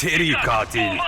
Seri katil.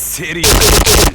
Seri katil.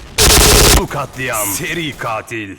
Bu katliam. Seri katil.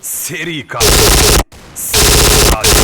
Seri katil. Seri katil.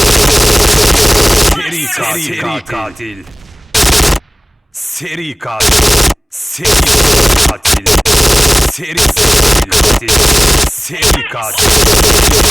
Seri katil. Seri katil. Seri katil. Seri katil. Seri katil. Seri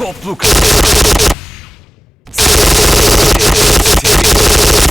katil. Toplu katil.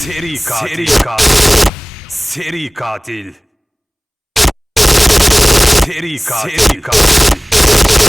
Seri katil. Seri katil. Seri katil. Seri katil.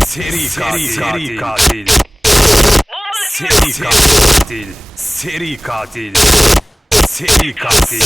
Seri katil. Seri katil. Seri katil. Seri katil. Seri katil.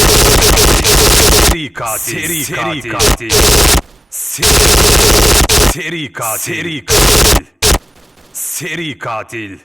Seri katil. Seri katil. Seri katil. Seri katil. Seri katil. Seri katil.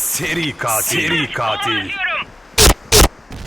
Seri katil. Seri katil.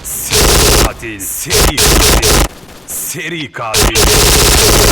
Seri katil. Seri katil. Seri katil.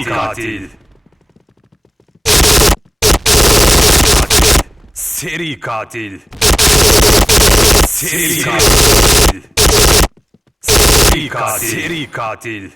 Seri katil. Seri katil. Seri katil. Seri katil. Seri katil.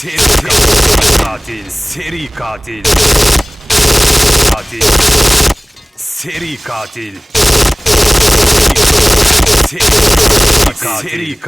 Seri katil. Seri katil. Katil. Seri katil. Seri katil.